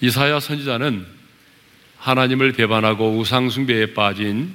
이사야 선지자는 하나님을 배반하고 우상숭배에 빠진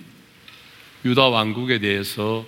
유다 왕국에 대해서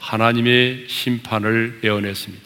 하나님의 심판을 예언했습니다.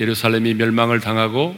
예루살렘이 멸망을 당하고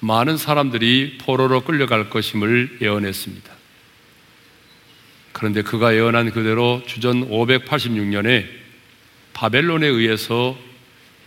많은 사람들이 포로로 끌려갈 것임을 예언했습니다. 그런데 그가 예언한 그대로 주전 586년에 바벨론에 의해서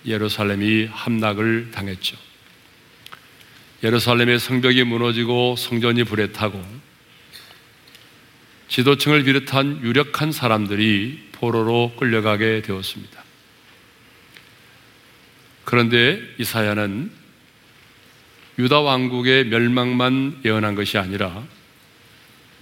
예루살렘이 함락을 당했죠. 예루살렘의 성벽이 무너지고 성전이 불에 타고 지도층을 비롯한 유력한 사람들이 포로로 끌려가게 되었습니다. 그런데 이사야는 유다 왕국의 멸망만 예언한 것이 아니라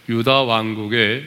유다 왕국의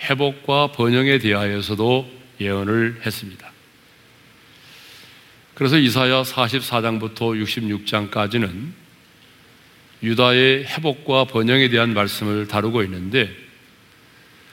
회복과 번영에 대하여서도 예언을 했습니다. 그래서 이사야 44장부터 66장까지는 유다의 회복과 번영에 대한 말씀을 다루고 있는데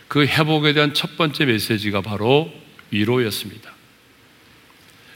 그 회복에 대한 첫 번째 메시지가 바로 위로였습니다.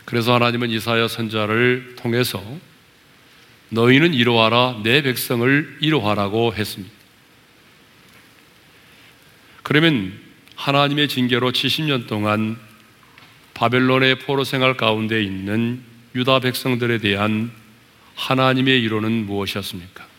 그래서 하나님은 이사야 선자를 통해서 너희는 이로하라 내 백성을 이로하라고 했습니다. 그러면 하나님의 징계로 70년 동안 바벨론의 포로 생활 가운데 있는 유다 백성들에 대한 하나님의 이로는 무엇이었습니까?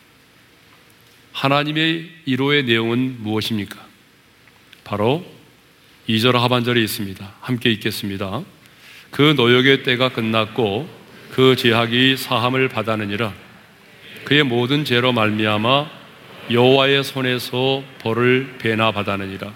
하나님의 이로의 내용은 무엇입니까? 바로 2절 하반절에 있습니다. 함께 읽겠습니다. 그 노역의 때가 끝났고 그 제약이 사함을 받았느니라 그의 모든 죄로 말미암아 여호와의 손에서 벌을 배나 받았느니라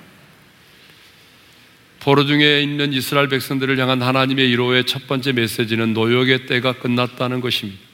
포로 중에 있는 이스라엘 백성들을 향한 하나님의 이로의 첫 번째 메시지는 노역의 때가 끝났다는 것입니다.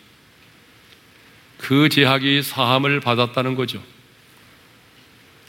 그 제약이 사함을 받았다는 거죠.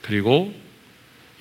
그리고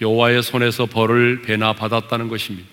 여호와의 손에서 벌을 배나 받았다는 것입니다.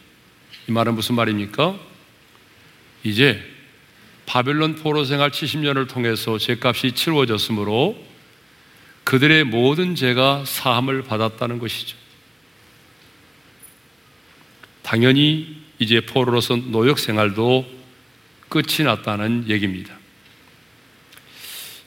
이 말은 무슨 말입니까? 이제 바벨론 포로 생활 70년을 통해서 죄값이 치루어졌으므로 그들의 모든 죄가 사함을 받았다는 것이죠. 당연히 이제 포로로서 노역 생활도 끝이 났다는 얘기입니다.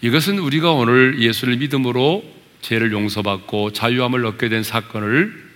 이것은 우리가 오늘 예수를 믿음으로 죄를 용서받고 자유함을 얻게 된 사건을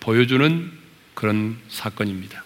보여주는 그런 사건입니다.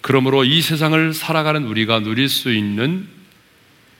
그러므로 이 세상을 살아가는 우리가 누릴 수 있는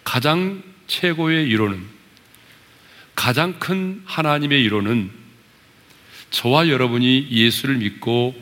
가장 최고의 이론은 가장 큰 하나님의 이론은 저와 여러분이 예수를 믿고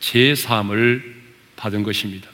제 삶을 받은 것입니다.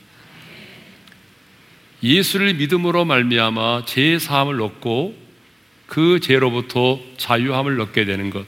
예수를 믿음으로 말미암아 제 삶을 얻고 그 죄로부터 자유함을 얻게 되는 것.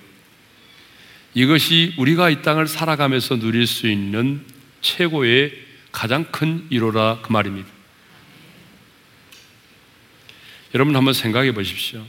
이것이 우리가 이 땅을 살아가면서 누릴 수 있는 최고의 가장 큰 이로라 그 말입니다. 여러분 한번 생각해 보십시오.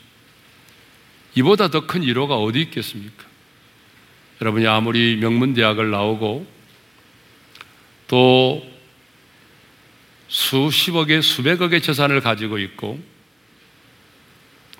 이보다 더 큰 이로가 어디 있겠습니까? 여러분이 아무리 명문대학을 나오고 또 수십억의 수백억의 재산을 가지고 있고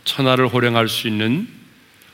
천하를 호령할 수 있는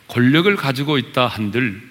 권력을 가지고 있다 한들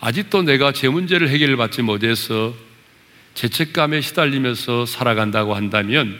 아직도 내가 제 문제를 해결받지 못해서 죄책감에 시달리면서 살아간다고 한다면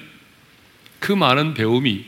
그 많은 배움이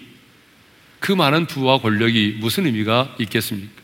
그 많은 부와 권력이 무슨 의미가 있겠습니까?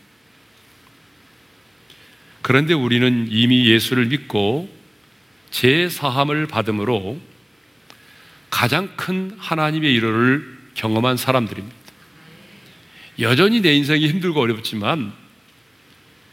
그런데 우리는 이미 예수를 믿고 제 사함을 받음으로 가장 큰 하나님의 일호를 경험한 사람들입니다. 여전히 내 인생이 힘들고 어렵지만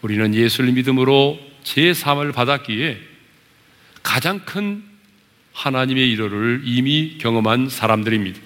우리는 예수를 믿음으로 제 삶을 받았기에 가장 큰 하나님의 일호를 이미 경험한 사람들입니다.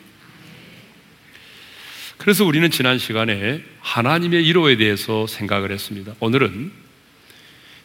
그래서 우리는 지난 시간에 하나님의 일호에 대해서 생각을 했습니다. 오늘은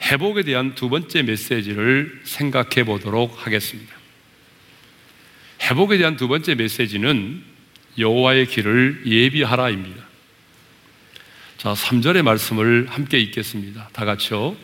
회복에 대한 두 번째 메시지를 생각해 보도록 하겠습니다. 회복에 대한 두 번째 메시지는 여호와의 길을 예비하라입니다. 자, 3절의 말씀을 함께 읽겠습니다. 다 같이요.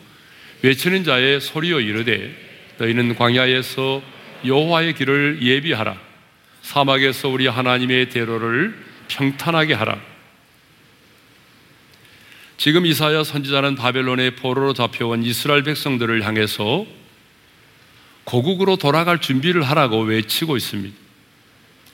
외치는 자의 소리여 이르되 너희는 광야에서 여호와의 길을 예비하라. 사막에서 우리 하나님의 대로를 평탄하게 하라. 지금 이사야 선지자는 바벨론의 포로로 잡혀온 이스라엘 백성들을 향해서 고국으로 돌아갈 준비를 하라고 외치고 있습니다.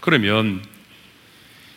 그러면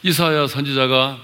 이사야 선지자가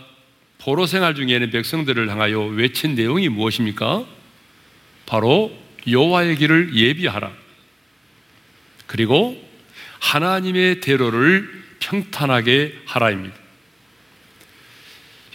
포로 생활 중에는 백성들을 향하여 외친 내용이 무엇입니까? 바로 여호와의 길을 예비하라. 그리고 하나님의 대로를 평탄하게 하라입니다.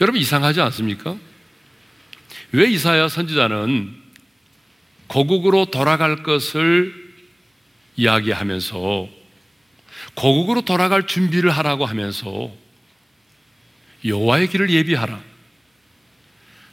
여러분 이상하지 않습니까? 왜 이사야 선지자는 고국으로 돌아갈 것을 이야기하면서 고국으로 돌아갈 준비를 하라고 하면서 여호와의 길을 예비하라.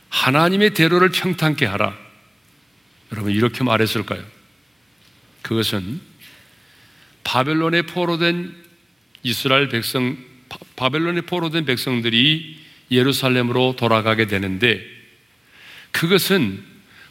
하나님의 대로를 평탄케 하라. 여러분 이렇게 말했을까요? 그것은 바벨론에 포로된 이스라엘 백성 바벨론에 포로된 백성들이 예루살렘으로 돌아가게 되는데 그것은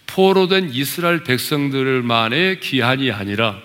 포로된 이스라엘 백성들만의 귀한이 아니라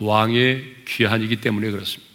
왕의 귀한이기 때문에 그렇습니다.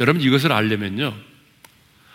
여러분 이것을 알려면요.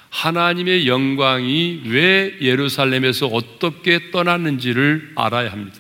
하나님의 영광이 왜 예루살렘에서 어떻게 떠났는지를 알아야 합니다.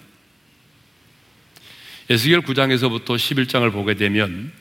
에스겔 9장에서부터 11장을 보게 되면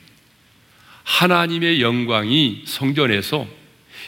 하나님의 영광이 성전에서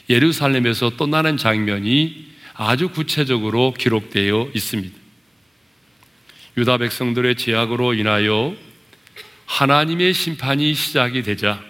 예루살렘에서 떠나는 장면이 아주 구체적으로 기록되어 있습니다. 유다 백성들의 제약으로 인하여 하나님의 심판이 시작이 되자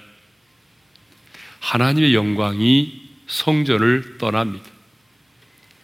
하나님의 영광이 성전을 떠납니다.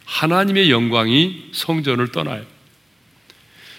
하나님의 영광이 성전을 떠나요.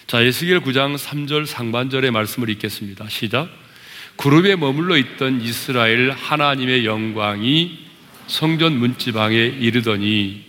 자, 에스겔 9장 3절 상반절의 말씀을 읽겠습니다. 시작. 그룹에 머물러 있던 이스라엘 하나님의 영광이 성전 문지방에 이르더니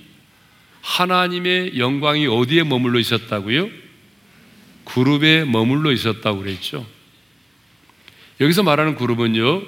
하나님의 영광이 어디에 머물러 있었다고요? 그룹에 머물러 있었다고 그랬죠. 여기서 말하는 그룹은요.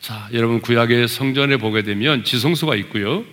자, 여러분 구약의 성전에 보게 되면 지성소가 있고요.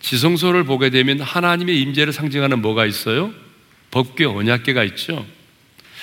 지성소를 보게 되면 하나님의 임재를 상징하는 뭐가 있어요? 법궤 언약궤가 있죠.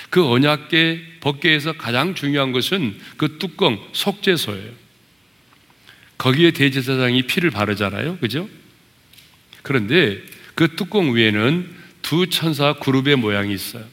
그 언약궤 법궤에서 가장 중요한 것은 그 뚜껑 속죄소예요. 거기에 대제사장이 피를 바르잖아요. 그죠? 그런데 그 뚜껑 위에는 두 천사 그룹의 모양이 있어요.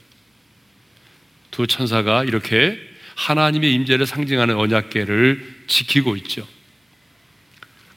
두 천사가 이렇게 하나님의 임재를 상징하는 언약궤를 지키고 있죠.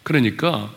그러니까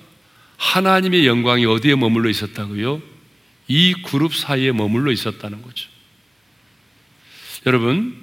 하나님의 영광이 어디에 머물러 있었다고요? 이 그룹 사이에 머물러 있었다는 거죠. 여러분,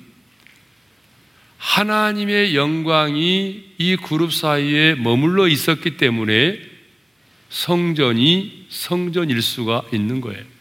하나님의 영광이 이 그룹 사이에 머물러 있었기 때문에 성전이 성전일 수가 있는 거예요.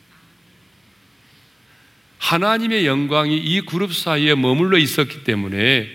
하나님의 영광이 이 그룹 사이에 머물러 있었기 때문에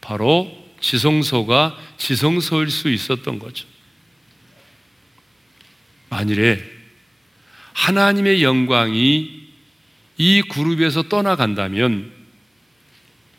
바로 지성소가 지성소일 수 있었던 거죠. 만일에 하나님의 영광이 이 그룹에서 떠나간다면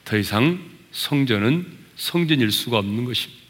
더 이상 성전은 성전일 수가 없는 것입니다.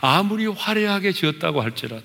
아무리 화려하게 지었다고 할지라도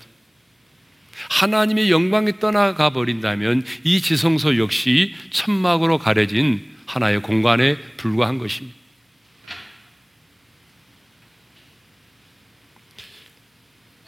하나님의 영광이 떠나가 버린다면 이 지성소 역시 천막으로 가려진 하나의 공간에 불과한 것입니다.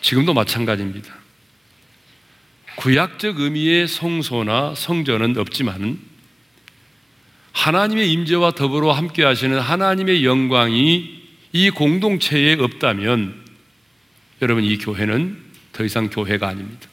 지금도 마찬가지입니다. 구약적 의미의 성소나 성전은 없지만 하나님의 임재와 더불어 함께 하시는 하나님의 영광이 이 공동체에 없다면 여러분 이 교회는 더 이상 교회가 아닙니다.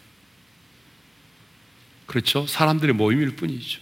그렇죠? 사람들의 모임일 뿐이죠.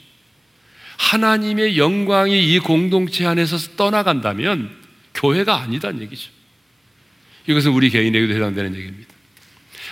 하나님의 영광이 이 공동체 안에서 떠나간다면 교회가 아니다는 얘기죠. 이것은 우리 개인에게도 해당되는 얘기입니다.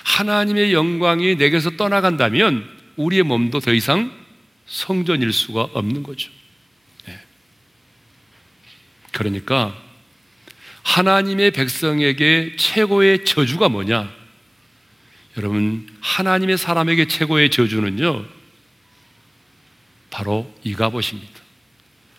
하나님의 영광이 내게서 떠나간다면 우리의 몸도 더 이상 성전일 수가 없는 거죠. 네. 그러니까 하나님의 백성에게 최고의 저주가 뭐냐? 여러분, 하나님의 사람에게 최고의 저주는요, 바로 이가봇입니다.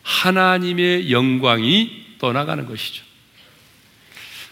하나님의 영광이 떠나가는 것이죠.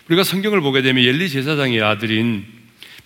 우리가 성경을 보게 되면 엘리 제사장의 아들인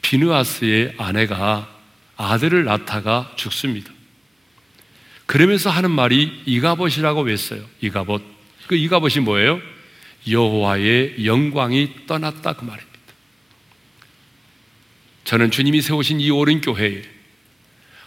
비누아스의 아내가 아들을 낳다가 죽습니다. 그러면서 하는 말이 이가봇이라고 했어요. 이가봇. 그 이가봇이 뭐예요? 여호와의 영광이 떠났다 그 말입니다. 저는 주님이 세우신 이 오른 교회에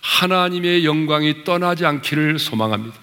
하나님의 영광이 떠나지 않기를 소망합니다.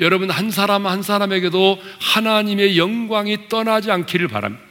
여러분 한 사람 한 사람에게도 하나님의 영광이 떠나지 않기를 바랍니다.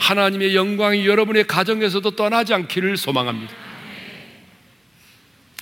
하나님의 영광이 여러분의 가정에서도 떠나지 않기를 소망합니다.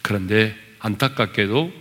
그런데 안타깝게도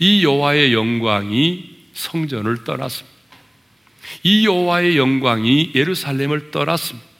이 여호와의 영광이 성전을 떠났습니다. 이 여호와의 영광이 예루살렘을 떠났습니다.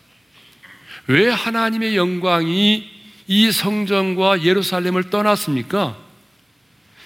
왜 하나님의 영광이 이 성전과 예루살렘을 떠났습니까?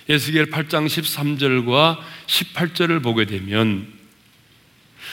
에스겔 8장 13절과 18절을 보게 되면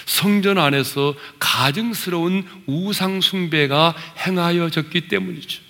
성전 안에서 가증스러운 우상 숭배가 행하여졌기 때문이죠.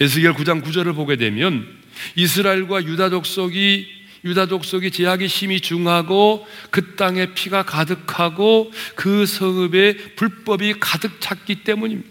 에스겔 9장 9절을 보게 되면 이스라엘과 유다 족속이 유다 족속이 제약이 심히 중하고 그 땅에 피가 가득하고 그 성읍에 불법이 가득 찼기 때문입니다.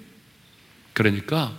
그러니까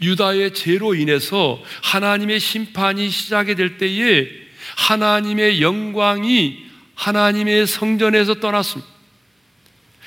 유다의 죄로 인해서 하나님의 심판이 시작이 될 때에 하나님의 영광이 하나님의 성전에서 떠났습니다.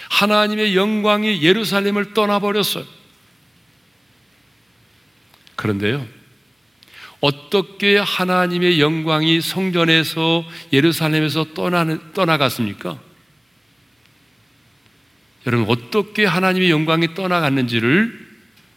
하나님의 영광이 예루살렘을 떠나버렸어요. 그런데요, 어떻게 하나님의 영광이 성전에서 예루살렘에서 떠나는, 떠나갔습니까? 여러분, 어떻게 하나님의 영광이 떠나갔는지를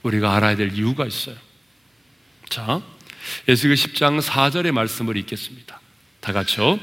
우리가 알아야 될 이유가 있어요. 자, 에스겔 10장 4절의 말씀을 읽겠습니다. 다 같이요.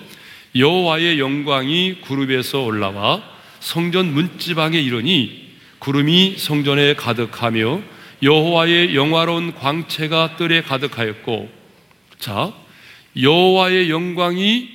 여호와의 영광이 구름에서 올라와 성전 문지방에 이르니 구름이 성전에 가득하며 여호와의 영화로운 광채가 뜰에 가득하였고 자 여호와의 영광이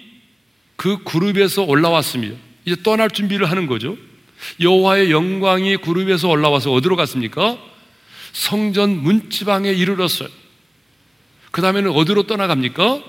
그 그룹에서 올라왔습니다. 이제 떠날 준비를 하는 거죠. 여호와의 영광이 그룹에서 올라와서 어디로 갔습니까? 성전 문지방에 이르렀어요. 그 다음에는 어디로 떠나갑니까?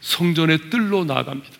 성전의 뜰로 나아갑니다.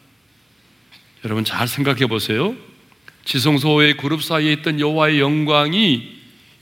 여러분 잘 생각해 보세요. 지성소의 그룹 사이에 있던 여호와의 영광이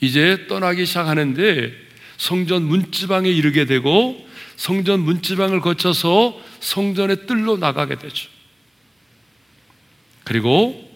이제 떠나기 시작하는데 성전 문지방에 이르게 되고 성전 문지방을 거쳐서 성전의 뜰로 나가게 되죠. 그리고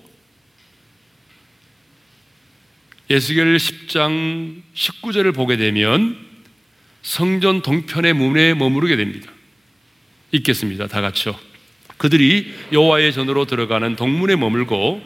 예수겔 10장 19절을 보게 되면 성전 동편의 문에 머무르게 됩니다. 읽겠습니다. 다 같이요. 그들이 여호와의 전으로 들어가는 동문에 머물고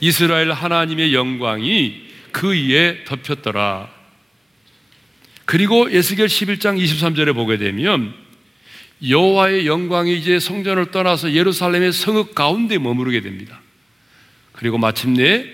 이스라엘 하나님의 영광이 그 위에 덮였더라. 그리고 예스겔 11장 23절에 보게 되면 여호와의 영광이 이제 성전을 떠나서 예루살렘의 성읍 가운데 머무르게 됩니다. 그리고 마침내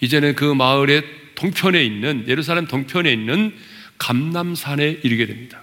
이제는 그 마을의 동편에 있는 예루살렘 동편에 있는 감남산에 이르게 됩니다.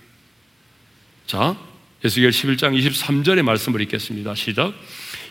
자, 예수겔 11장 23절의 말씀을 읽겠습니다. 시작.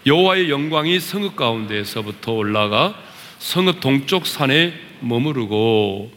여호와의 영광이 성읍 가운데에서부터 올라가 성읍 동쪽 산에 머무르고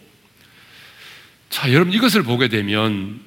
자, 여러분 이것을 보게 되면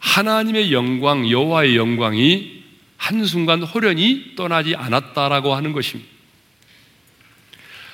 하나님의 영광, 여호와의 영광이 한순간 호련히 떠나지 않았다라고 하는 것입니다.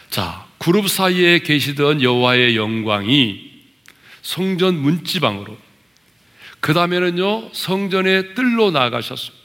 자, 그룹 사이에 계시던 여호와의 영광이 성전 문지방으로 그 다음에는요 성전의 뜰로 나가셨습니다.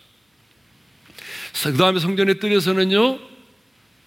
그 다음에 성전의 뜰에서는요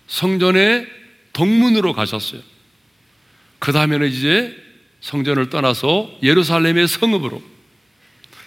성전의 동문으로 가셨어요. 그 다음에는 이제 성전을 떠나서 예루살렘의 성읍으로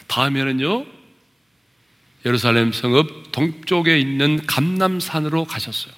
다음에는요 예루살렘 성읍 동쪽에 있는 감남산으로 가셨어요.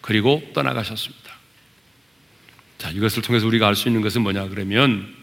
그리고 떠나가셨습니다. 자, 이것을 통해서 우리가 알 수 있는 것은 뭐냐 그러면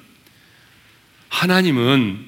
하나님은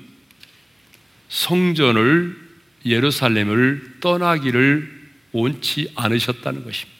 성전을 예루살렘을 떠나기를 원치 않으셨다는 것입니다.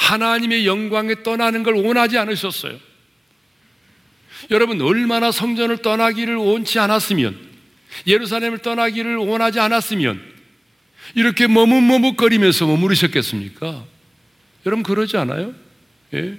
하나님의 영광에 떠나는 걸 원하지 않으셨어요. 여러분, 얼마나 성전을 떠나기를 원치 않았으면, 예루살렘을 떠나기를 원하지 않았으면, 이렇게 머뭇머뭇거리면서 머무르셨겠습니까? 여러분, 그러지 않아요? 예?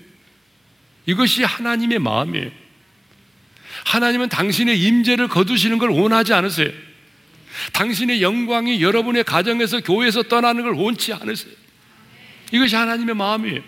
이것이 하나님의 마음이에요. 하나님은 당신의 임재를 거두시는 걸 원하지 않으세요. 당신의 영광이 여러분의 가정에서 교회에서 떠나는 걸 원치 않으세요. 이것이 하나님의 마음이에요.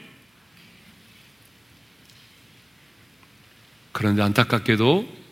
그런데 안타깝게도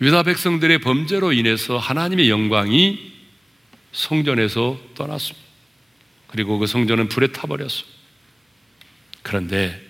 유다 백성들의 범죄로 인해서 하나님의 영광이 성전에서 떠났습니다. 그리고 그 성전은 불에 타버렸어. 그런데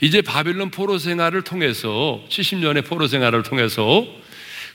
이제 바빌론 포로 생활을 통해서 70년의 포로 생활을 통해서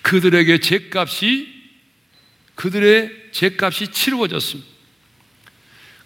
그들에게 죄값이 그들의 죄값이 치루어졌습니다.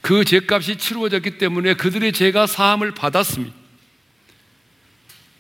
그 죄값이 치루어졌기 때문에 그들의 죄가 사함을 받았습니다.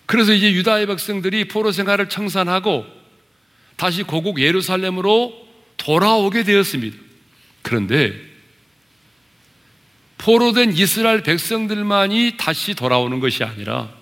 그래서 이제 유다의 백성들이 포로 생활을 청산하고 다시 고국 예루살렘으로 돌아오게 되었습니다. 그런데 포로된 이스라엘 백성들만이 다시 돌아오는 것이 아니라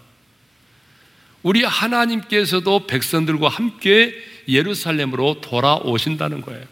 우리 하나님께서도 백성들과 함께 예루살렘으로 돌아오신다는 거예요.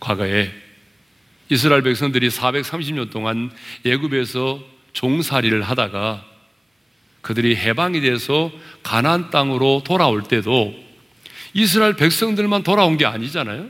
과거에 이스라엘 백성들이 430년 동안 예굽에서 종살이를 하다가 그들이 해방이 돼서 가나안 땅으로 돌아올 때도 이스라엘 백성들만 돌아온 게 아니잖아요.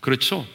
그렇죠?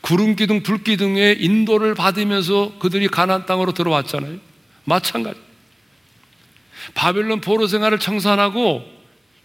구름 기둥, 불 기둥의 인도를 받으면서 그들이 가나안 땅으로 들어왔잖아요. 마찬가지. 바벨론 포로 생활을 청산하고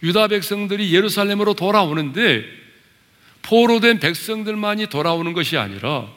유다 백성들이 예루살렘으로 돌아오는데 포로된 백성들만이 돌아오는 것이 아니라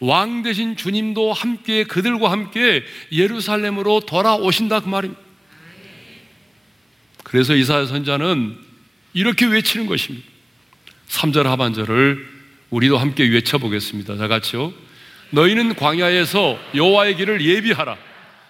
왕 대신 주님도 함께 그들과 함께 예루살렘으로 돌아오신다 그 말입니다. 그래서 이사야 선자는 이렇게 외치는 것입니다. 3절 하반절을 우리도 함께 외쳐 보겠습니다. 다 같이요. 너희는 광야에서 여호와의 길을 예비하라.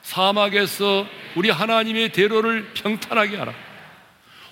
사막에서 우리 하나님의 대로를 평탄하게 하라.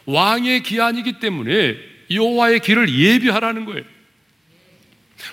왕의 기한이기 때문에 여호와의 길을 예비하라는 거예요.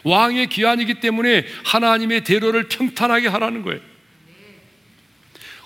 왕의 기한이기 때문에 하나님의 대로를 평탄하게 하라는 거예요.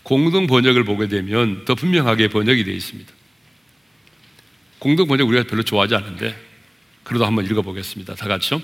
공동 번역을 보게 되면 더 분명하게 번역이 되어 있습니다. 공동 번역 우리가 별로 좋아하지 않는데 그래도 한번 읽어보겠습니다. 다 같이요.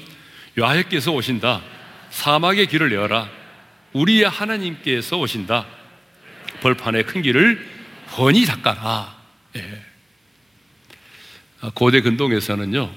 여하께서 오신다. 사막의 길을 열어라. 우리의 하나님께서 오신다. 벌판의 큰 길을 훤히 닦아라. 예. 고대 근동에서는요,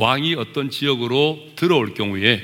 왕이 어떤 지역으로 들어올 경우에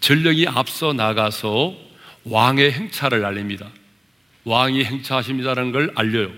전령이 앞서 나가서 왕의 행차를 알립니다. 왕이 행차하십니다라는 걸 알려요.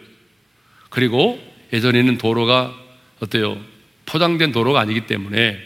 그리고 예전에는 도로가 어때요? 포장된 도로가 아니기 때문에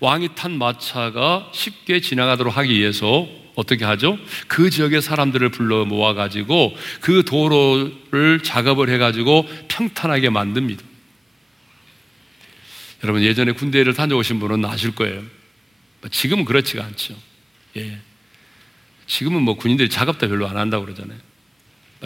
왕이 탄 마차가 쉽게 지나가도록 하기 위해서 어떻게 하죠? 그 지역의 사람들을 불러 모아가지고 그 도로를 작업을 해가지고 평탄하게 만듭니다. 여러분 예전에 군대를 다녀오신 분은 아실 거예요. 지금은 그렇지가 않죠. 예. 지금은 뭐 군인들이 작업도 별로 안 한다고 그러잖아요.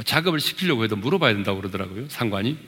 작업을 시키려고 해도 물어봐야 된다고 그러더라고요. 상관이.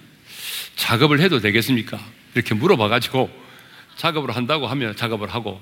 작업을 해도 되겠습니까? 이렇게 물어봐가지고 작업을 한다고 하면 작업을 하고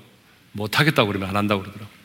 못하겠다고 그러면 안 한다고 그러더라고요.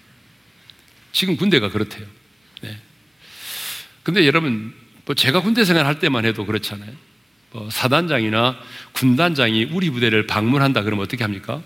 지금 군대가 그렇대요. 네. 근데 여러분, 뭐 제가 군대 생활 할 때만 해도 그렇잖아요. 뭐 사단장이나 군단장이 우리 부대를 방문한다 그러면 어떻게 합니까?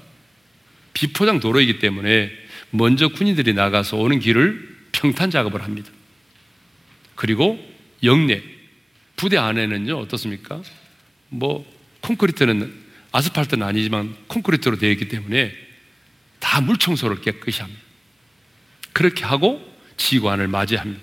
비포장 도로이기 때문에 먼저 군인들이 나가서 오는 길을 평탄 작업을 합니다. 그리고 영내, 부대 안에는요, 어떻습니까? 뭐, 콘크리트는, 아스팔트는 아니지만 콘크리트로 되어 있기 때문에 다 물 청소를 깨끗이 합니다. 그렇게 하고 지관을 맞이합니다.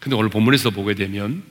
근데 오늘 본문에서 보게 되면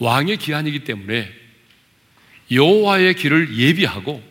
왕의 기한이기 때문에 여호와의 길을 예비하고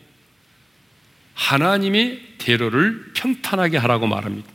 하나님이 대로를 평탄하게 하라고 말합니다.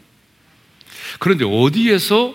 그런데 어디에서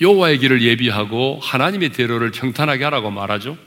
여호와의 길을 예비하고 하나님의 대로를 평탄하게 하라고 말하죠?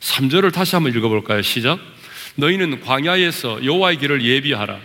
3절을 다시 한번 읽어 볼까요? 시작. 너희는 광야에서 여호와의 길을 예비하라.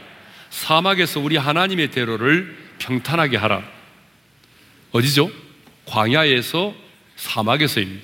사막에서 우리 하나님의 대로를 평탄하게 하라. 어디죠? 광야에서 사막에서입니다.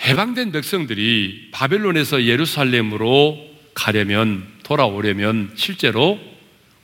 해방된 백성들이 바벨론에서 예루살렘으로 가려면 돌아오려면 실제로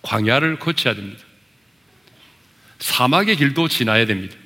광야를 거쳐야 됩니다. 사막의 길도 지나야 됩니다.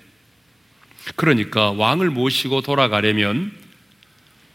그러니까 왕을 모시고 돌아가려면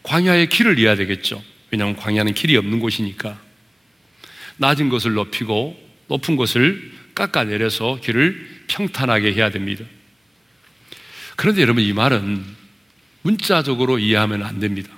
광야의 길을 이어야 되겠죠. 왜냐하면 광야는 길이 없는 곳이니까. 낮은 것을 높이고 높은 것을 깎아내려서 길을 평탄하게 해야 됩니다. 그런데 여러분 이 말은 문자적으로 이해하면 안 됩니다.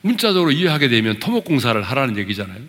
문자적으로 이해하게 되면 토목공사를 하라는 얘기잖아요.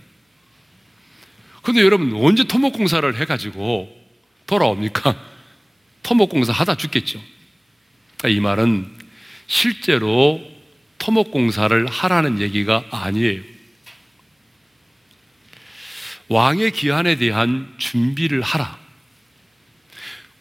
근데 여러분 언제 토목공사를 해가지고 돌아옵니까? 토목공사 하다 죽겠죠. 그러니까 이 말은 실제로 토목공사를 하라는 얘기가 아니에요. 왕의 기한에 대한 준비를 하라.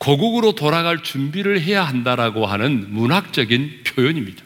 고국으로 돌아갈 준비를 해야 한다라고 하는 문학적인 표현입니다.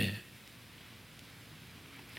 예.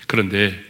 그런데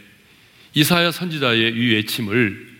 이사야 선지자의 이 외침을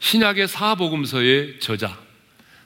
신약의 사복음서의 저자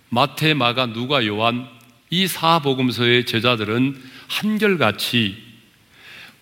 마태, 마가, 누가, 요한 이 사복음서의 제자들은 한결같이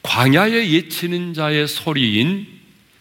광야에 예치는 자의 소리인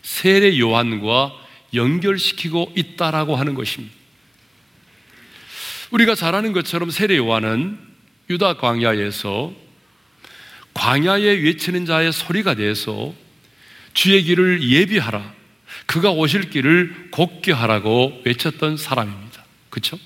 세례 요한과 연결시키고 있다라고 하는 것입니다. 우리가 잘 아는 것처럼 세례 요한은 유다 광야에서 광야에 외치는 자의 소리가 돼서 주의 길을 예비하라. 그가 오실 길을 곱게 하라고 외쳤던 사람입니다. 그렇죠?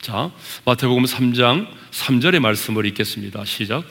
자, 마태복음 3장 3절의 말씀을 읽겠습니다. 시작.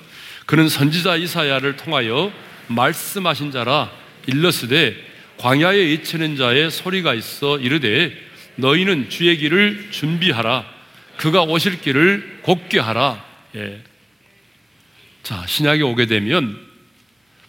그는 선지자 이사야를 통하여 말씀하신 자라 일러스되 광야에 외치는 자의 소리가 있어 이르되 너희는 주의 길을 준비하라 그가 오실 길을 곱게 하라 예. 자 신약에 오게 되면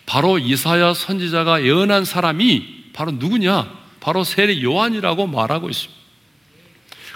바로 이사야 선지자가 예언한 사람이 바로 누구냐 바로 세례 요한이라고 말하고 있습니다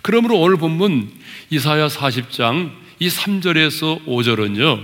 그러므로 오늘 본문 이사야 40장 이 3절에서 5절은요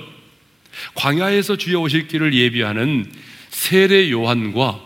광야에서 주의 오실 길을 예비하는 세례 요한과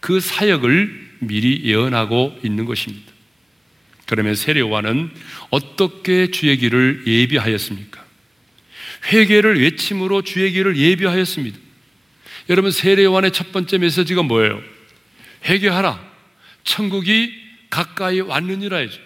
그 사역을 미리 예언하고 있는 것입니다. 그러면 세례 요한은 어떻게 주의 길을 예비하였습니까? 회개를 외침으로 주의 길을 예비하였습니다. 여러분 세례 요한의 첫 번째 메시지가 뭐예요? 회개하라. 천국이 가까이 왔느니라죠.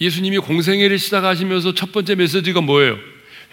예수님이 공생애를 시작하시면서 첫 번째 메시지가 뭐예요?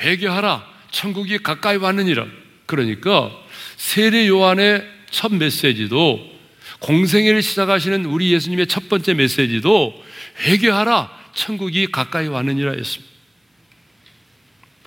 회개하라. 천국이 가까이 왔느니라. 그러니까 세례 요한의 첫 메시지도 공생애를 시작하시는 우리 예수님의 첫 번째 메시지도 회개하라. 천국이 가까이 왔느니라 했습니다.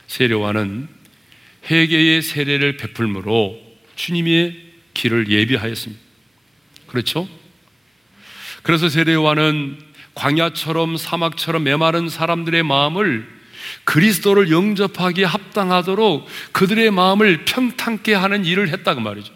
세례 요한은 회개의 세례를 베풀므로 주님의 길을 예비하였습니다. 그렇죠? 그래서 세례 요한은 광야처럼 사막처럼 메마른 사람들의 마음을 그리스도를 영접하기에 합당하도록 그들의 마음을 평탄케 하는 일을 했다 그 말이죠.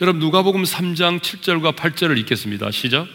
여러분 누가복음 3장 7절과 8절을 읽겠습니다. 시작.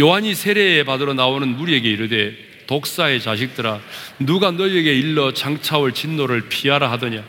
요한이 세례 받으러 나오는 무리에게 이르되 독사의 자식들아 누가 너희에게 일러 장차올 진노를 피하라 하더냐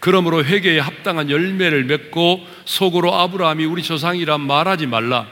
그러므로 회개에 합당한 열매를 맺고 속으로 아브라함이 우리 조상이라 말하지 말라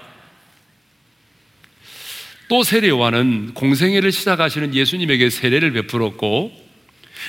또 세례 요한은 공생애를 시작하시는 예수님에게 세례를 베풀었고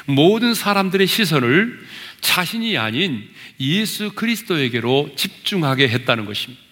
모든 사람들의 시선을 자신이 아닌 예수 그리스도에게로 집중하게 했다는 것입니다.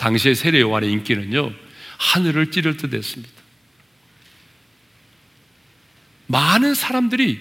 당시의 세례 요한의 인기는요, 하늘을 찌를 듯 했습니다. 많은 사람들이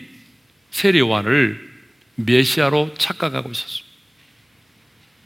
세례 요한을 메시아로 착각하고 있었습니다.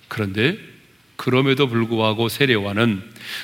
그런데 그럼에도 불구하고 세례와는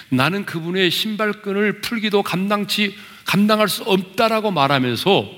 나는 그분의 신발끈을 풀기도 감당치 감당할 수 없다라고 말하면서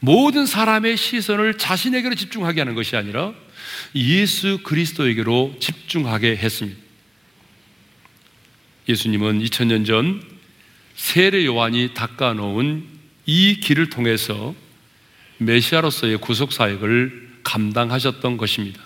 모든 사람의 시선을 자신에게로 집중하게 하는 것이 아니라 예수 그리스도에게로 집중하게 했습니다. 예수님은 2000년 전 세례 요한이 닦아 놓은 이 길을 통해서 메시아로서의 구속 사역을 감당하셨던 것입니다.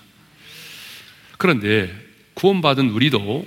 그런데 구원받은 우리도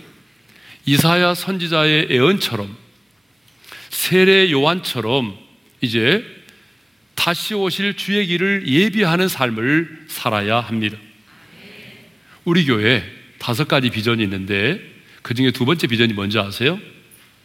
이사야 선지자의 애언처럼 세례 요한처럼 이제 다시 오실 주의 길을 예비하는 삶을 살아야 합니다. 우리 교회 다섯 가지 비전이 있는데 그 중에 두 번째 비전이 뭔지 아세요?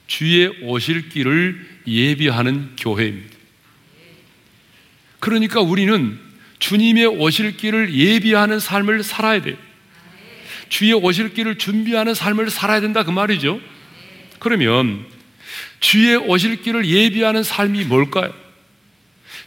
주의 오실 길을 예비하는 교회입니다. 그러니까 우리는 주님의 오실 길을 예비하는 삶을 살아야 돼요. 주의 오실 길을 준비하는 삶을 살아야 된다 그 말이죠. 그러면 주의 오실 길을 예비하는 삶이 뭘까요?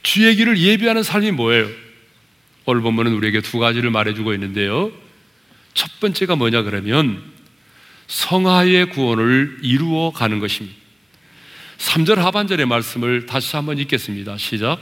주의 길을 예비하는 삶이 뭐예요? 오늘 본문은 우리에게 두 가지를 말해주고 있는데요. 첫 번째가 뭐냐 그러면 성화의 구원을 이루어 가는 것입니다. 3절 하반절의 말씀을 다시 한번 읽겠습니다. 시작.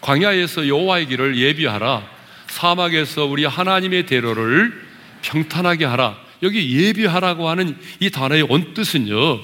광야에서 여호와의 길을 예비하라. 사막에서 우리 하나님의 대로를 평탄하게 하라. 여기 예비하라고 하는 이 단어의 원뜻은요,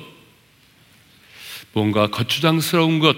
뭔가 거추장스러운 것,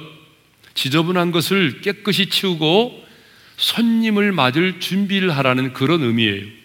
지저분한 것을 깨끗이 치우고 손님을 맞을 준비를 하라는 그런 의미예요.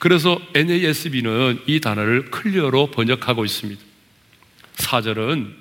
그래서 NASB는 이 단어를 클리어로 번역하고 있습니다. 4절은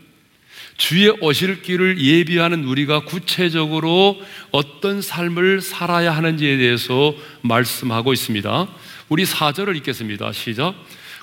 주의 오실 길을 예비하는 우리가 구체적으로 어떤 삶을 살아야 하는지에 대해서 말씀하고 있습니다. 우리 4절을 읽겠습니다. 시작.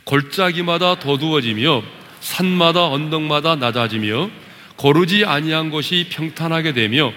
골짜기마다 도두어지며 산마다 언덕마다 낮아지며 고르지 아니한 곳이 평탄하게 되며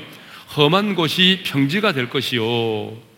험한 곳이 평지가 될 것이요.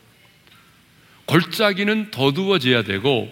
골짜기는 더두어져야 되고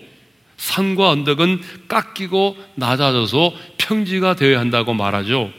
산과 언덕은 깎이고 낮아져서 평지가 되어야 한다고 말하죠.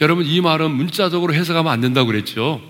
여러분 이 말은 문자적으로 해석하면 안 된다고 그랬죠.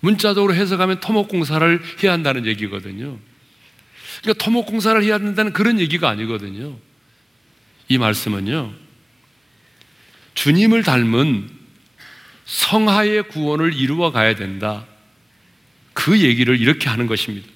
문자적으로 해석하면 토목공사를 해야 한다는 얘기거든요. 그러니까 토목공사를 해야 된다는 그런 얘기가 아니거든요. 이 말씀은요. 주님을 닮은 성하의 구원을 이루어 가야 된다. 그 얘기를 이렇게 하는 것입니다.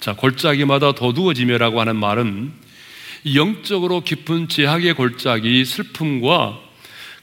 자, 골짜기마다 도두어지며라고 하는 말은 영적으로 깊은 제약의 골짜기, 슬픔과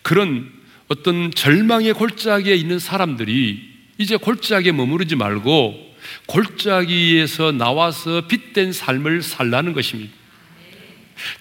그런 어떤 절망의 골짜기에 있는 사람들이 이제 골짜기에 머무르지 말고 골짜기에서 나와서 빛된 삶을 살라는 것입니다.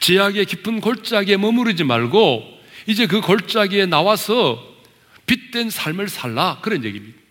제약의 깊은 골짜기에 머무르지 말고 이제 그 골짜기에 나와서 빛된 삶을 살라 그런 얘기입니다.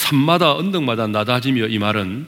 산마다 언덕마다 낮아지며 이 말은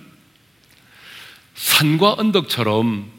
산과 언덕처럼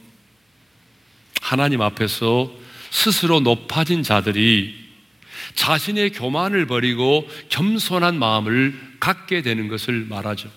하나님 앞에서 스스로 높아진 자들이 자신의 교만을 버리고 겸손한 마음을 갖게 되는 것을 말하죠.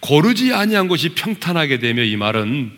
고르지 아니한 것이 평탄하게 되며 이 말은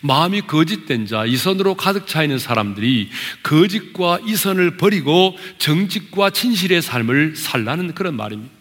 마음이 거짓된 자, 이선으로 가득 차 있는 사람들이 거짓과 이선을 버리고 정직과 진실의 삶을 살라는 그런 말입니다.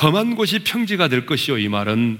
험한 곳이 평지가 될 것이요. 이 말은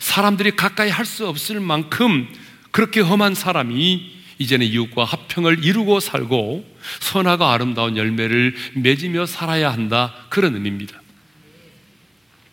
사람들이 가까이 할 수 없을 만큼 그렇게 험한 사람이 이제는 이웃과 합평을 이루고 살고 선하고 아름다운 열매를 맺으며 살아야 한다. 그런 의미입니다.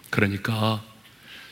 그러니까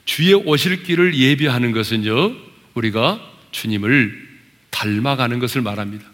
주의 오실 길을 예비하는 것은요, 우리가 주님을 닮아가는 것을 말합니다.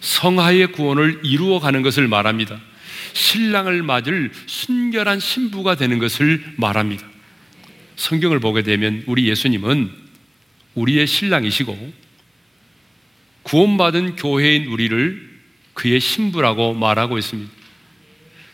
성하의 구원을 이루어 가는 것을 말합니다. 신랑을 맞을 순결한 신부가 되는 것을 말합니다. 성경을 보게 되면 우리 예수님은 우리의 신랑이시고 구원받은 교회인 우리를 그의 신부라고 말하고 있습니다.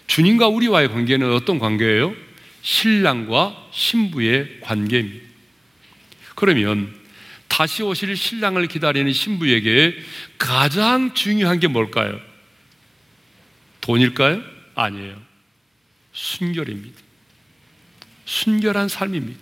주님과 우리와의 관계는 어떤 관계예요? 신랑과 신부의 관계입니다. 그러면 다시 오실 신랑을 기다리는 신부에게 가장 중요한 게 뭘까요? 돈일까요? 아니에요. 순결입니다. 순결한 삶입니다.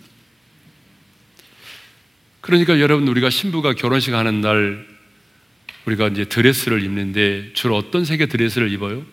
그러니까 여러분 우리가 신부가 결혼식 하는 날 우리가 이제 드레스를 입는데 주로 어떤 색의 드레스를 입어요?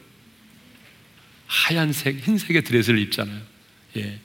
하얀색, 흰색의 드레스를 입잖아요. 예.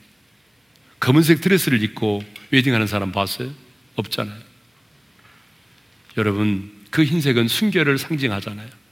검은색 드레스를 입고 웨딩하는 사람 봤어요? 없잖아요. 여러분, 그 흰색은 순결을 상징하잖아요.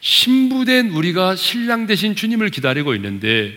신부된 우리가 신랑 대신 주님을 기다리고 있는데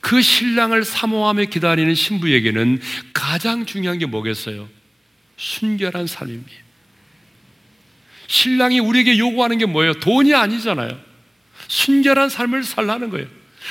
그 신랑을 사모하며 기다리는 신부에게는 가장 중요한 게 뭐겠어요? 순결한 삶입니다. 신랑이 우리에게 요구하는 게 뭐예요? 돈이 아니잖아요. 순결한 삶을 살라는 거예요.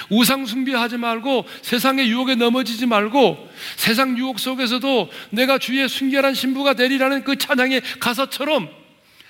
우상 숭배하지 말고 세상의 유혹에 넘어지지 말고 세상 유혹 속에서도 내가 주의 순결한 신부가 되리라는 그 찬양의 가사처럼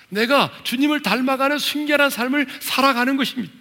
내가 주님을 닮아가는 순결한 삶을 살아가는 것입니다.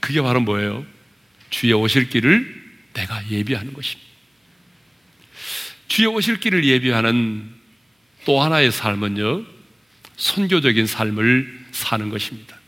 그게 바로 뭐예요? 주의 오실 길을 내가 예비하는 것입니다. 주의 오실 길을 예비하는 또 하나의 삶은요, 선교적인 삶을 사는 것입니다.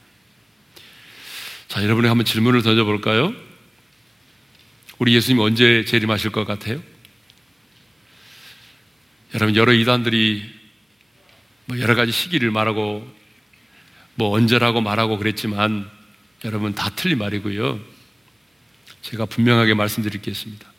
자, 여러분이 한번 질문을 던져볼까요? 우리 예수님 언제 재림하실 것 같아요? 여러분, 여러 이단들이 뭐 여러 가지 시기를 말하고 뭐 언제라고 말하고 그랬지만 여러분 다 틀린 말이고요. 제가 분명하게 말씀드리겠습니다.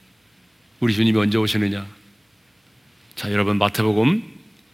우리 주님이 언제 오시느냐? 자, 여러분 마태복음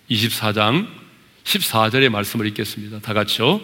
24장 14절의 말씀을 읽겠습니다. 다 같이요.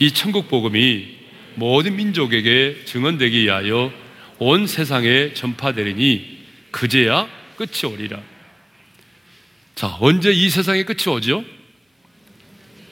이 천국 복음이 모든 민족에게 증언되기 위하여 온 세상에 전파되리니 그제야 끝이 오리라. 자, 언제 이 세상의 끝이 오죠?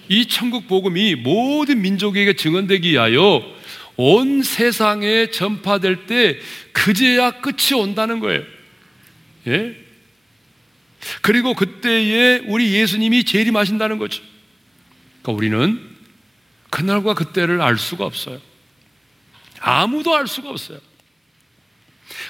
이 천국 복음이 모든 민족에게 증언되기 위하여 온 세상에 전파될 때 그제야 끝이 온다는 거예요. 예? 그리고 그때에 우리 예수님이 재림하신다는 거죠. 그러니까 우리는 그날과 그때를 알 수가 없어요. 아무도 알 수가 없어요.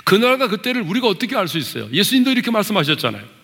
그날과 그때를 우리가 어떻게 알 수 있어요? 예수님도 이렇게 말씀하셨잖아요.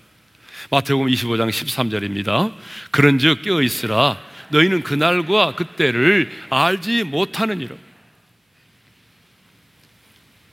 마태복음 25장 13절입니다. 그런즉 깨어 있으라 너희는 그날과 그때를 알지 못하느니라.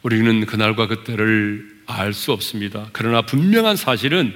우리는 그날과 그때를 알 수 없습니다. 그러나 분명한 사실은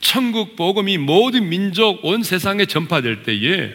천국 복음이 모든 민족 온 세상에 전파될 때에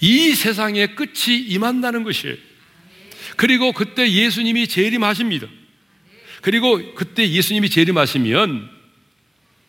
이 세상의 끝이 임한다는 것이에요. 그리고 그때 예수님이 재림하십니다. 그리고 그때 예수님이 재림하시면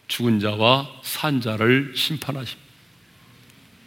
죽은 자와 산 자를 심판하십니다.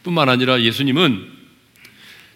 뿐만 아니라 예수님은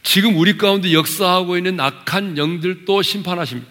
지금 우리 가운데 역사하고 있는 악한 영들도 심판하십니다.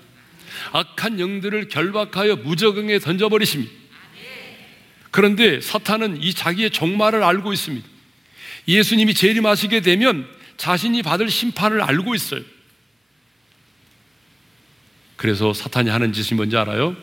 악한 영들을 결박하여 무적응에 던져버리십니다. 그런데 사탄은 이 자기의 종말을 알고 있습니다. 예수님이 재림하시게 되면 자신이 받을 심판을 알고 있어요. 그래서 사탄이 하는 짓이 뭔지 알아요?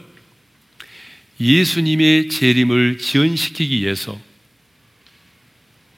예수님의 재림을 지연시키기 위해서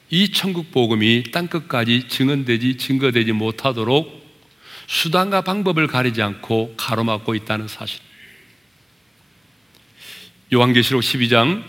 이 천국 복음이 땅 끝까지 증언되지 증거되지 못하도록 수단과 방법을 가리지 않고 가로막고 있다는 사실. 요한계시록 12장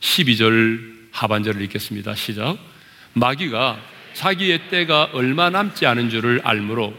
12절 하반절을 읽겠습니다. 시작. 마귀가 자기의 때가 얼마 남지 않은 줄을 알므로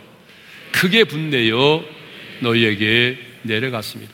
크게 분내어 너희에게 내려갔습니다.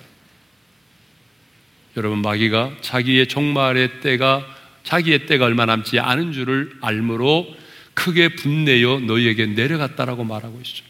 여러분 마귀가 자기의 종말의 때가 자기의 때가 얼마 남지 않은 줄을 알므로 크게 분내어 너희에게 내려갔다라고 말하고 있죠.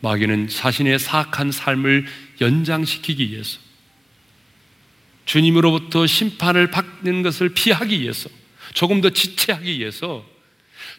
마귀는 자신의 사악한 삶을 연장시키기 위해서 주님으로부터 심판을 받는 것을 피하기 위해서 조금 더 지체하기 위해서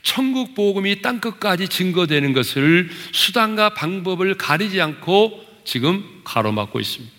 천국 복음이 땅 끝까지 증거되는 것을 수단과 방법을 가리지 않고 지금 가로막고 있습니다.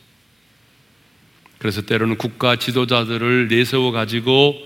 그래서 때로는 국가 지도자들을 내세워 가지고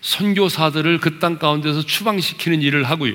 선교사들을 그 땅 가운데서 추방시키는 일을 하고요.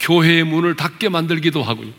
교회의 문을 닫게 만들기도 하고요.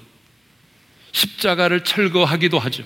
십자가를 철거하기도 하죠.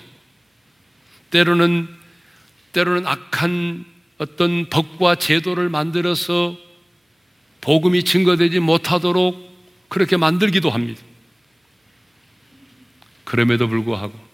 때로는 때로는 악한 어떤 법과 제도를 만들어서 복음이 증거되지 못하도록 그렇게 만들기도 합니다. 그럼에도 불구하고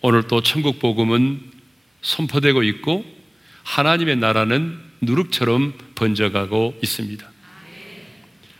오늘 또 천국 복음은 선포되고 있고 하나님의 나라는 누룩처럼 번져가고 있습니다.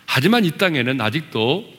하지만 이 땅에는 아직도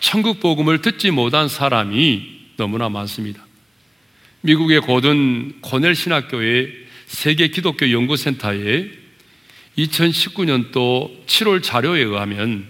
천국 복음을 듣지 못한 사람이 너무나 많습니다. 미국의 고든 코넬 신학교의 세계 기독교 연구센터에 2019년도 7월 자료에 의하면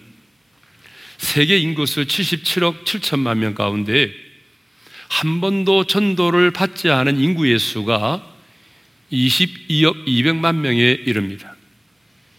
세계 인구수 77억 7천만 명 가운데 한 번도 전도를 받지 않은 인구의 수가 22억 200만 명에 이릅니다.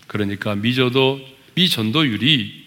그러니까 미저도 미전도율이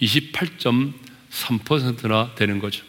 28.3%나 되는 거죠.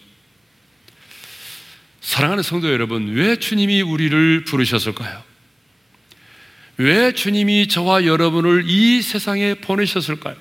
사랑하는 성도 여러분, 왜 주님이 우리를 부르셨을까요? 왜 주님이 저와 여러분을 이 세상에 보내셨을까요?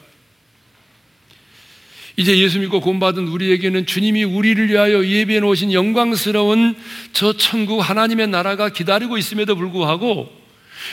이제 예수 믿고 구원받은 우리에게는 주님이 우리를 위하여 예비해 놓으신 영광스러운 저 천국 하나님의 나라가 기다리고 있음에도 불구하고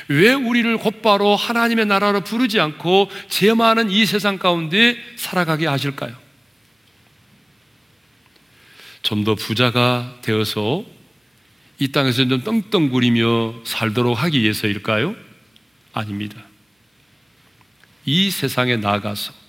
왜 우리를 곧바로 하나님의 나라로 부르지 않고 죄 많은 이 세상 가운데 살아가게 하실까요? 좀 더 부자가 되어서 이 땅에서 좀 떵떵거리며 살도록 하기 위해서일까요? 아닙니다. 이 세상에 나가서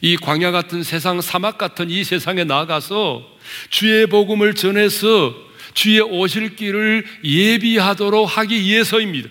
이 광야 같은 세상, 사막 같은 이 세상에 나가서 주의 복음을 전해서 주의 오실 길을 예비하도록 하기 위해서입니다.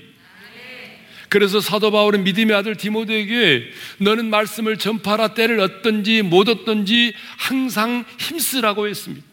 그래서 사도 바울은 믿음의 아들 디모데에게 너는 말씀을 전파라 때를 얻든지 못 얻든지 항상 힘쓰라고 했습니다.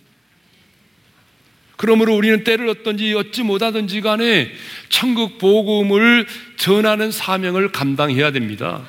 그러므로 우리는 때를 얻든지 얻지 못하든지 간에 천국 복음을 전하는 사명을 감당해야 됩니다.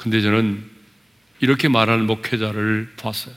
근데 저는 이렇게 말하는 목회자를 봤어요.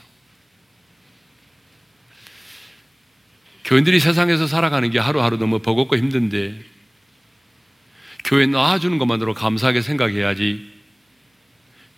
교인들이 세상에서 살아가는 게 하루하루 너무 버겁고 힘든데 교회 나와주는 것만으로 감사하게 생각해야지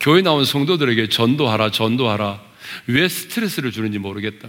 교회 나온 성도들에게 전도하라 전도하라 왜 스트레스를 주는지 모르겠다.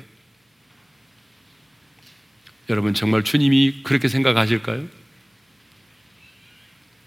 여러분 정말 주님이 그렇게 생각하실까요?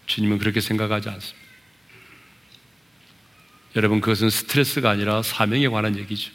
주님은 그렇게 생각하지 않습니다. 여러분, 그것은 스트레스가 아니라 사명에 관한 얘기죠.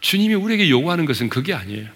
주님이 우리에게 요구하는 것은 그게 아니에요.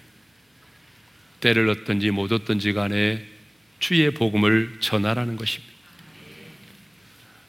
때를 얻든지 못 얻든지 간에 주의 복음을 전하라는 것입니다.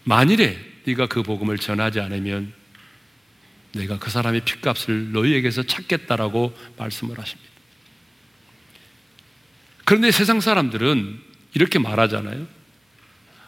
만일에 네가 그 복음을 전하지 않으면 내가 그 사람의 핏값을 너희에게서 찾겠다라고 말씀을 하십니다. 그런데 세상 사람들은 이렇게 말하잖아요.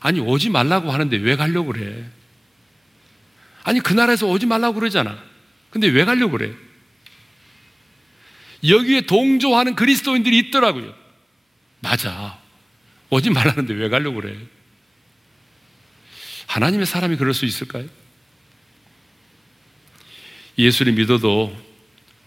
아니, 오지 말라고 하는데 왜 가려고 그래? 아니, 그 나라에서 오지 말라고 그러잖아. 근데 왜 가려고 그래? 여기에 동조하는 그리스도인들이 있더라고요. 맞아. 오지 말라는데 왜 가려고 그래? 하나님의 사람이 그럴 수 있을까요? 예수를 믿어도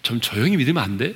좀 조용히 믿으면 안 돼?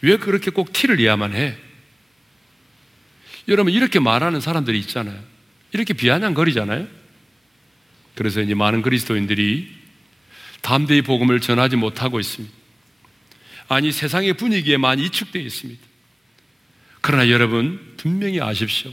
왜 그렇게 꼭 티를 내야만 해? 여러분, 이렇게 말하는 사람들이 있잖아요. 이렇게 비아냥거리잖아요. 그래서 이제 많은 그리스도인들이 담대히 복음을 전하지 못하고 있습니다. 아니, 세상의 분위기에 많이 이축되어 있습니다. 그러나 여러분, 분명히 아십시오.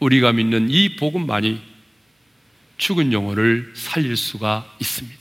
우리가 믿는 이 복음만이 죽은 영혼을 살릴 수가 있습니다.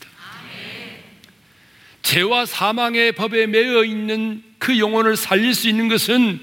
죄와 사망의 법에 매여 있는 그 영혼을 살릴 수 있는 것은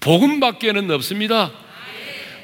복음밖에는 없습니다.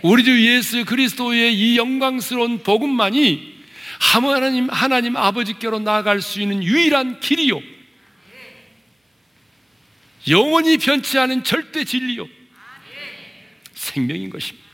우리 주 예수 그리스도의 이 영광스러운 복음만이 하나님 하나님 아버지께로 나아갈 수 있는 유일한 길이요. 영원히 변치 않은 절대 진리요. 생명인 것입니다.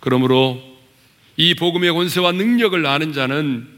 그러므로 이 복음의 권세와 능력을 아는 자는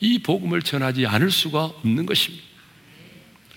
이 복음을 전하지 않을 수가 없는 것입니다.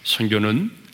선교는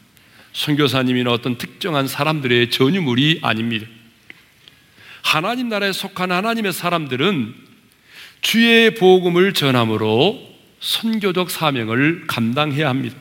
선교사님이나 어떤 특정한 사람들의 전유물이 아닙니다. 하나님 나라에 속한 하나님의 사람들은 주의 복음을 전함으로 선교적 사명을 감당해야 합니다.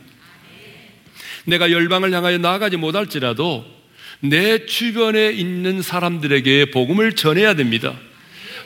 내가 열방을 향하여 나아가지 못할지라도 내 주변에 있는 사람들에게 복음을 전해야 됩니다.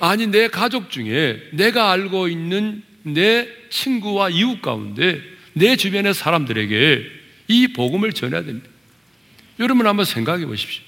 아니, 내 가족 중에 내가 알고 있는 내 친구와 이웃 가운데 내 주변의 사람들에게 이 복음을 전해야 됩니다. 여러분 한번 생각해 보십시오.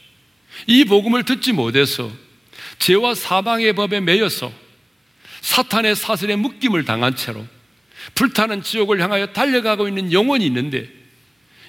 이 복음을 듣지 못해서 죄와 사방의 법에 매여서 사탄의 사슬에 묶임을 당한 채로 불타는 지옥을 향하여 달려가고 있는 영혼이 있는데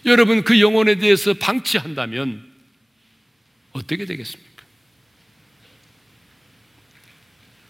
여러분 그 영혼에 대해서 방치한다면 어떻게 되겠습니까?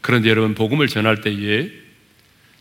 그런데 여러분 복음을 전할 때에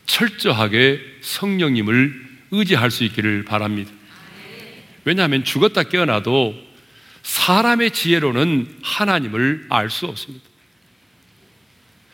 철저하게 성령님을 의지할 수 있기를 바랍니다. 왜냐하면 죽었다 깨어나도 사람의 지혜로는 하나님을 알 수 없습니다.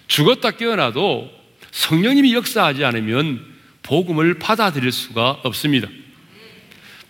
죽었다 깨어나도 성령님이 역사하지 않으면 복음을 받아들일 수가 없습니다.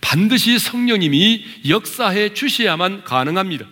반드시 성령님이 역사해 주셔야만 가능합니다.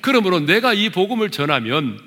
그러므로 내가 이 복음을 전하면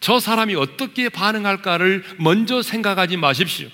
저 사람이 어떻게 반응할까를 먼저 생각하지 마십시오.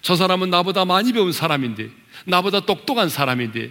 저 사람은 나보다 많이 배운 사람인데, 나보다 똑똑한 사람인데,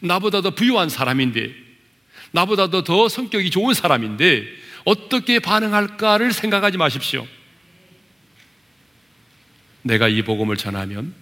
나보다 더 부유한 사람인데, 나보다 더, 더 성격이 좋은 사람인데, 어떻게 반응할까를 생각하지 마십시오. 내가 이 복음을 전하면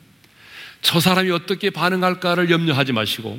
저 사람이 어떻게 반응할까를 염려하지 마시고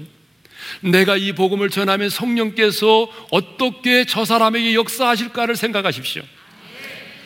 내가 이 복음을 전하면 성령께서 어떻게 저 사람에게 역사하실까를 생각하십시오.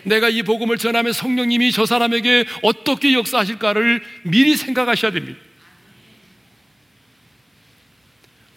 내가 이 복음을 전하면 성령님이 저 사람에게 어떻게 역사하실까를 미리 생각하셔야 됩니다.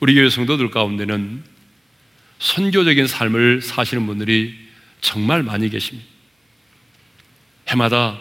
우리 교회 성도들 가운데는 선교적인 삶을 사시는 분들이 정말 많이 계십니다. 해마다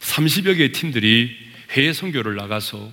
30여 개의 팀들이 해외 선교를 나가서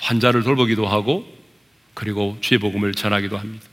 환자를 돌보기도 하고 그리고 주의 복음을 전하기도 합니다.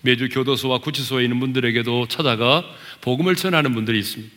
매주 교도소와 구치소에 있는 분들에게도 찾아가 복음을 전하는 분들이 있습니다.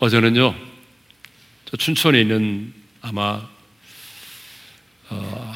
어제는요, 저 춘천에 있는 아마 어,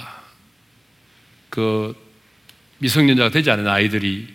그 미성년자가 되지 않은 아이들이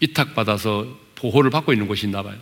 위탁받아서 보호를 받고 있는 곳이 있나 봐요.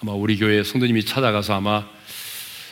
아마 우리 교회 성도님이 찾아가서 아마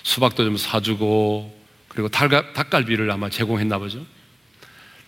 수박도 좀 사주고 그리고 닭, 닭갈비를 아마 제공했나 보죠.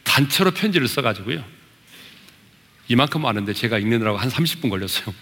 단체로 편지를 써가지고요. 이만큼 많은데 제가 읽느라고 한 30분 걸렸어요.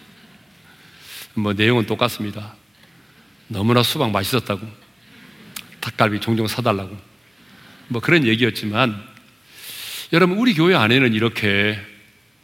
뭐 내용은 똑같습니다. 너무나 수박 맛있었다고. 닭갈비 종종 사달라고. 뭐 그런 얘기였지만 여러분 우리 교회 안에는 이렇게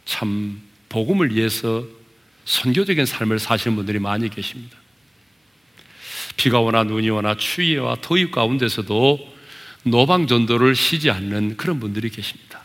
참 복음을 위해서 선교적인 삶을 사시는 분들이 많이 계십니다. 비가 오나 눈이 오나 추위와 더위 가운데서도 노방 전도를 쉬지 않는 그런 분들이 계십니다.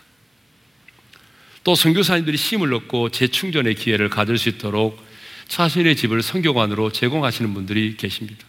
또 선교사님들이 힘을 얻고 재충전의 기회를 가질 수 있도록 자신의 집을 선교관으로 제공하시는 분들이 계십니다.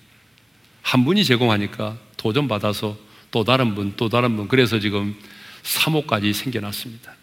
한 분이 제공하니까 도전 받아서 또 다른 분, 또 다른 분, 그래서 지금 3호까지 생겨났습니다.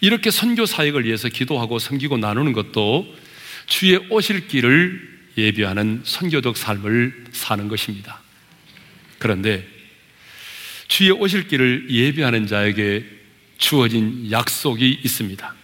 이렇게 선교 사역을 위해서 기도하고 섬기고 나누는 것도 주의 오실 길을 예비하는 선교적 삶을 사는 것입니다. 그런데 주의 오실 길을 예비하는 자에게 주어진 약속이 있습니다.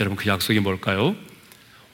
여러분 그 약속이 뭘까요?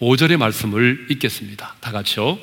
5절의 말씀을 읽겠습니다. 다 같이요.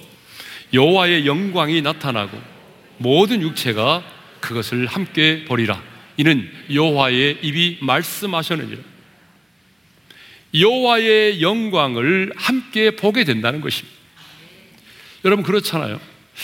여호와의 영광이 나타나고 모든 육체가 그것을 함께 보리라. 이는 여호와의 입이 말씀하셨느니라. 여호와의 영광을 함께 보게 된다는 것입니다. 여러분 그렇잖아요.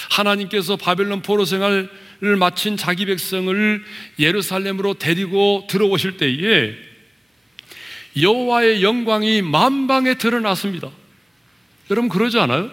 하나님께서 바벨론 포로 생활을 마친 자기 백성을 예루살렘으로 데리고 들어오실 때에 여호와의 영광이 만방에 드러났습니다. 여러분 그러지 않아요?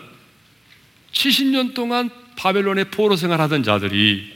70년 동안 바벨론의 포로 생활하던 자들이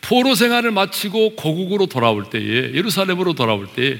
포로 생활을 마치고 고국으로 돌아올 때에 예루살렘으로 돌아올 때에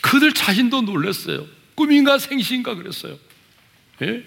그들 자신도 놀랐어요. 꿈인가 생시인가 그랬어요. 예?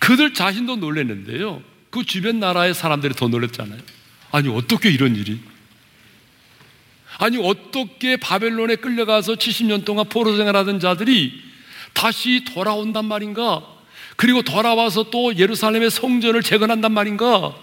그들 자신도 놀랐는데요. 그 주변 나라의 사람들이 더 놀랐잖아요. 아니, 어떻게 이런 일이? 아니, 어떻게 바벨론에 끌려가서 70년 동안 포로 생활하던 자들이 다시 돌아온단 말인가? 그리고 돌아와서 또 예루살렘의 성전을 재건한단 말인가?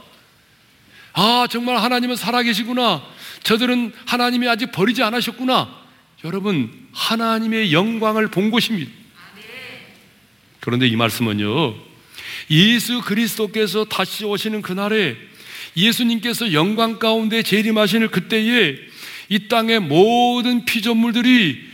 아, 정말 하나님은 살아계시구나. 저들은 하나님이 아직 버리지 않으셨구나. 여러분, 하나님의 영광을 본 것입니다. 그런데 이 말씀은요, 예수 그리스도께서 다시 오시는 그날에 예수님께서 영광 가운데 재림하시는 그때에 이 땅의 모든 피조물들이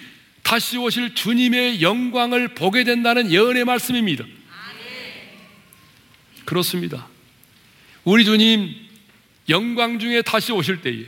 다시 오실 주님의 영광을 보게 된다는 예언의 말씀입니다. 그렇습니다. 우리 주님 영광 중에 다시 오실 때에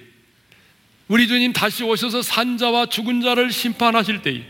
우리 주님 다시 오셔서 산자와 죽은 자를 심판하실 때에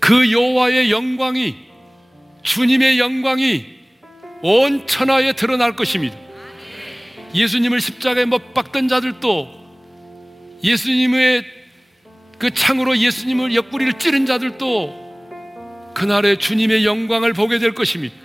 그 여호와의 영광이 주님의 영광이 온 천하에 드러날 것입니다. 예수님을 십자가에 못 박던 자들도 예수님의 그 창으로 예수님을 옆구리를 찌른 자들도 그날에 주님의 영광을 보게 될 것입니다.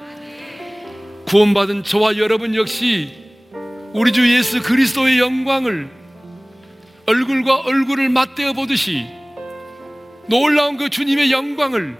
구원받은 저와 여러분 역시 우리 주 예수 그리스도의 영광을 얼굴과 얼굴을 맞대어 보듯이 놀라운 그 주님의 영광을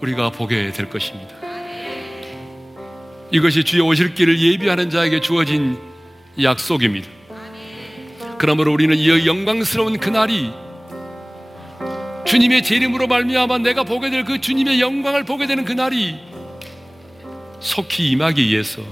우리가 보게 될 것입니다. 이것이 주의 오실 길을 예비하는 자에게 주어진 약속입니다. 그러므로 우리는 이 영광스러운 그날이 주님의 재림으로 말미암아 내가 보게 될 그 주님의 영광을 보게 되는 그날이 속히 임하기 위해서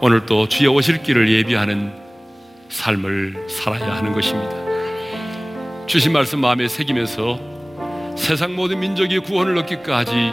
오늘 또 주의 오실 길을 예비하는 삶을 살아야 하는 것입니다. 주신 말씀 마음에 새기면서 세상 모든 민족이 구원을 얻기까지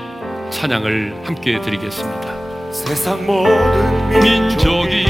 찬양을 함께 드리겠습니다. 세상 모든 민족이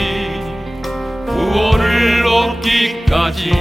구원을 얻기까지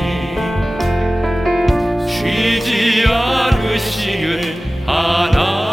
쉬지 않으시는 하나님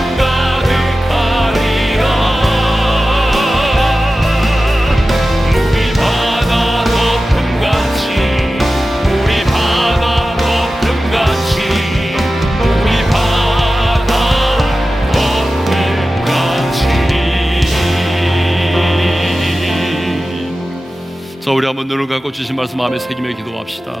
한번 눈을 감고 주신 말씀 마음에 새기며 기도합시다.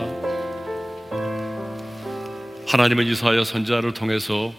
하나님은 이사야 선지자를 통해서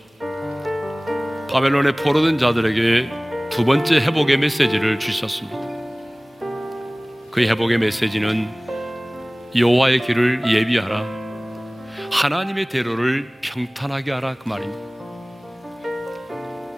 바벨론에 포로된 자들에게 두 번째 회복의 메시지를 주셨습니다. 그 회복의 메시지는 여호와의 길을 예비하라. 하나님의 대로를 평탄하게 하라 그 말입니다.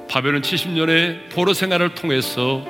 바벨론 70년의 포로 생활을 통해서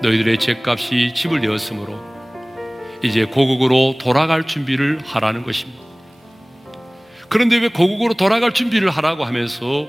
너희들의 죄값이 집을 내었으므로 이제 고국으로 돌아갈 준비를 하라는 것입니다. 그런데 왜 고국으로 돌아갈 준비를 하라고 하면서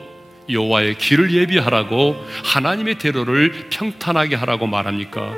여호와의 길을 예비하라고 하나님의 대로를 평탄하게 하라고 말합니까?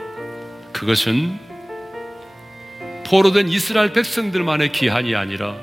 그것은 포로된 이스라엘 백성들만의 기한이 아니라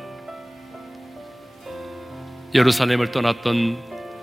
예루살렘을 떠났던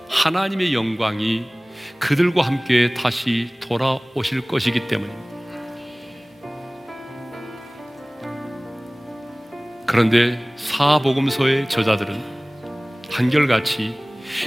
하나님의 영광이 그들과 함께 다시 돌아오실 것이기 때문입니다. 그런데 사복음서의 저자들은 한결같이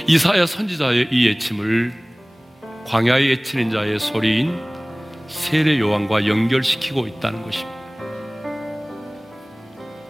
이사야 선지자의 이 예침을 광야에 외치는 자의 소리인 세례 요한과 연결시키고 있다는 것입니다.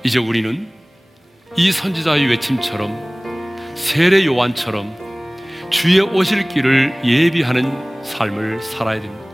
이제 우리는 이 선지자의 외침처럼 세례 요한처럼 주의 오실 길을 예비하는 삶을 살아야 됩니다.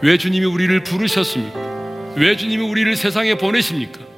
왜 주님이 우리를 부르셨습니까? 왜 주님이 우리를 세상에 보내십니까?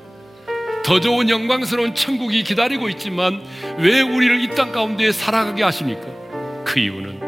더 좋은 영광스러운 천국이 기다리고 있지만 왜 우리를 이 땅 가운데 살아가게 하십니까? 그 이유는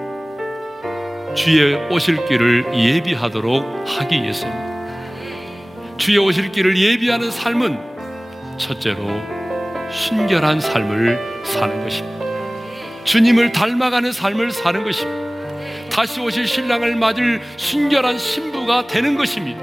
주의 오실 길을 예비하도록 하기 위해서입니다. 주의 오실 길을 예비하는 삶은 첫째로 순결한 삶을 사는 것입니다. 주님을 닮아가는 삶을 사는 것입니다. 다시 오실 신랑을 맞을 순결한 신부가 되는 것입니다.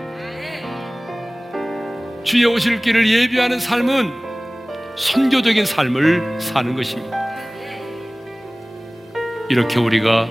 주의 오실 길을 예비하는 삶은 선교적인 삶을 사는 것입니다. 이렇게 우리가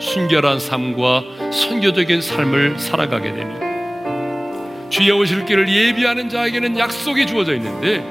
순결한 삶과 선교적인 삶을 살아가게 되면 주의 오실 길을 예비하는 자에게는 약속이 주어져 있는데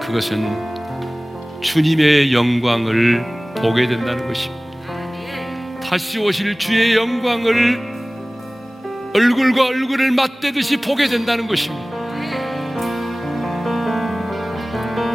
그것은 주님의 영광을 보게 된다는 것입니다. 다시 오실 주의 영광을 얼굴과 얼굴을 맞대듯이 보게 된다는 것입니다.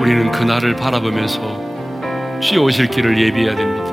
우리는 그날을 바라보면서 주의 오실 길을 예비해야 됩니다.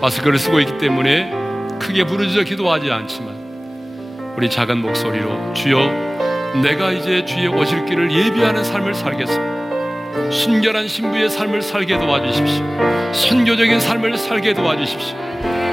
마스크를 쓰고 있기 때문에 크게 부르짖어 기도하지 않지만 우리 작은 목소리로 주여 내가 이제 주의 오실 길을 예비하는 삶을 살겠습니다. 순결한 신부의 삶을 살게 도와주십시오. 선교적인 삶을 살게 도와주십시오.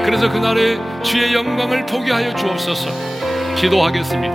그래서 그날에 주의 영광을 보게 하여 주옵소서. 기도하겠습니다.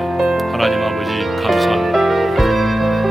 하나님 아버지 감사합니다.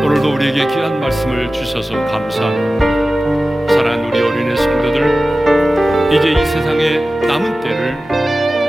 오늘도 우리에게 귀한 말씀을 주셔서 감사합니다. 사랑하는 우리 어린애 성도들, 이제 이 세상에 남은 때를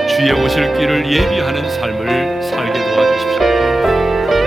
주의 오실 길을 예비하는 삶을 살게 도와주십시오.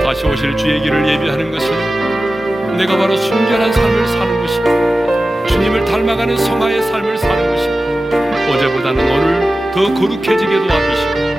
다시 오실 주의 길을 예비하는 것은 내가 바로 순결한 삶을 사는 것입니다. 주님을 닮아가는 성화의 삶을 사는 것입니다. 어제보다는 오늘 더 거룩해지게 도와주시고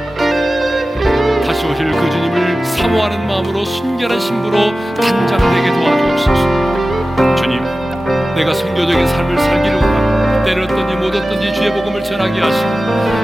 다시 오실 그 주님을 사모하는 마음으로 순결한 신부로 단장되게 도와주옵소서. 주님, 내가 선교적인 삶을 살기를 원합니다. 때를 얻든지 못 얻든지 주의 복음을 전하게 하시고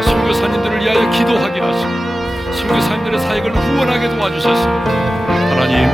선교사님들을 위하여 기도하게 하시고 선교사님들의 사역을 후원하게 도와주셔서 하나님,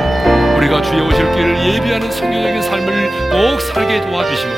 우리가 주의 오실 길을 예비하는 선교적인 삶을 꼭 살게 도와주시고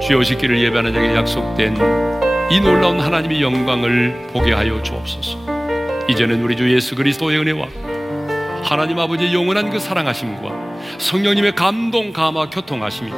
주의 오실 길을 예배하는 자에게 약속된 이 놀라운 하나님의 영광을 보게 하여 주옵소서. 이제는 우리 주 예수 그리스도의 은혜와 하나님 아버지의 영원한 그 사랑하심과 성령님의 감동 감화 교통하심이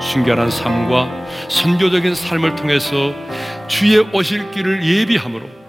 순결한 삶과 선교적인 삶을 통해서 주의 오실 길을 예비함으로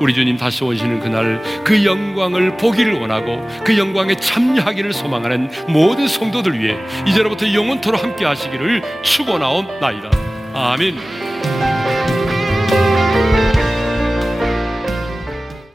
우리 주님 다시 오시는 그날 그 영광을 보기를 원하고 그 영광에 참여하기를 소망하는 모든 성도들 위해 이제로부터 영원토록 함께 하시기를 축원하옵나이다. 아멘.